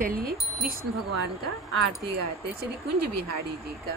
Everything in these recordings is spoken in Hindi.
चलिए कृष्ण भगवान का आरती गाते श्री कुंज बिहारी जी का।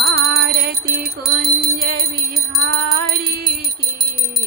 आरती कुंज बिहारी की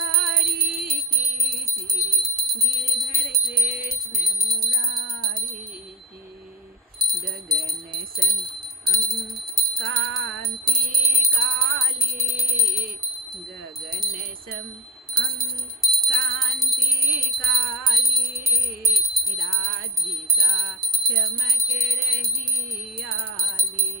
कांति काली राधिका चमक रही आली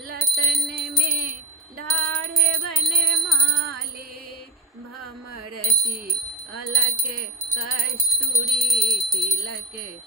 लतन में ढाढ़े बन माले, भमरसी अलक कस्तूरी, तिलक,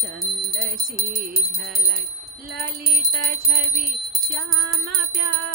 चंदसी झलक, ललित छवि, श्यामा प्यारी।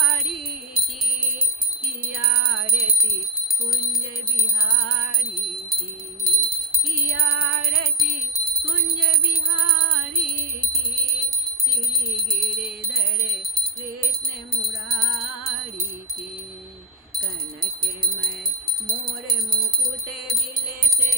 आरती कुंज बिहारी की की आरती कुंज बिहारी की। श्री गिरिधर कृष्ण मुरारी की, कनक में मोर मुकुट बिले से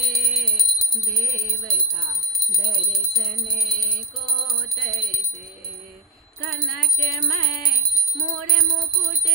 देवता दर्शन को तरसे, कनक में मोर मुकुट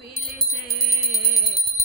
बिल से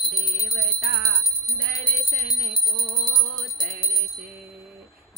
देवता दर्शन को तरसे।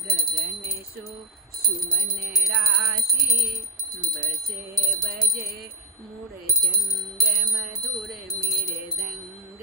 गगन सु सुमन राशि, बरसे बजे मुड़ चंग मधुर मृदंग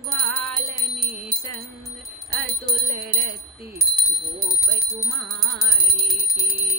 ग्वालनी संग अतुल रति गोप कुमारी की।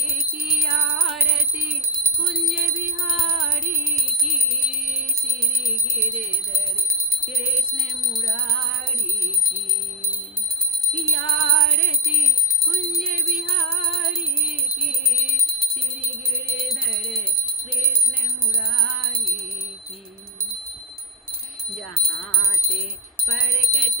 ते प्रकट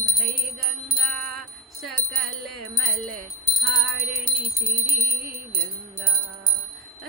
भई गंगा सकल मल हारनि श्री गंगा।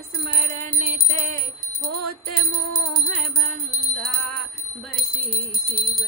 स्मरण ते होत मोह भंगा, बसी शिव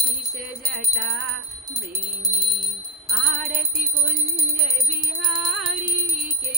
शीश जटा बेनी। आरती कुंज बिहारी के,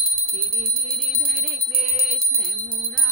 श्री गिरिधर कृष्ण मुरारी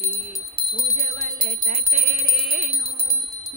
चमकती उज्जवल तट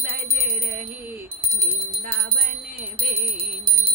बज रही वृंदावन बेनु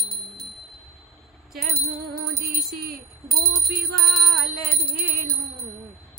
चहू दिशी गोपी ग्वाल धेनु,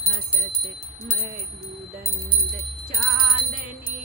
हसत मरुदंड चांदनी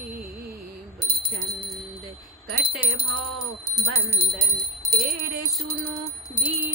चंद कट भाव बंदन, तेरे सुनो दीन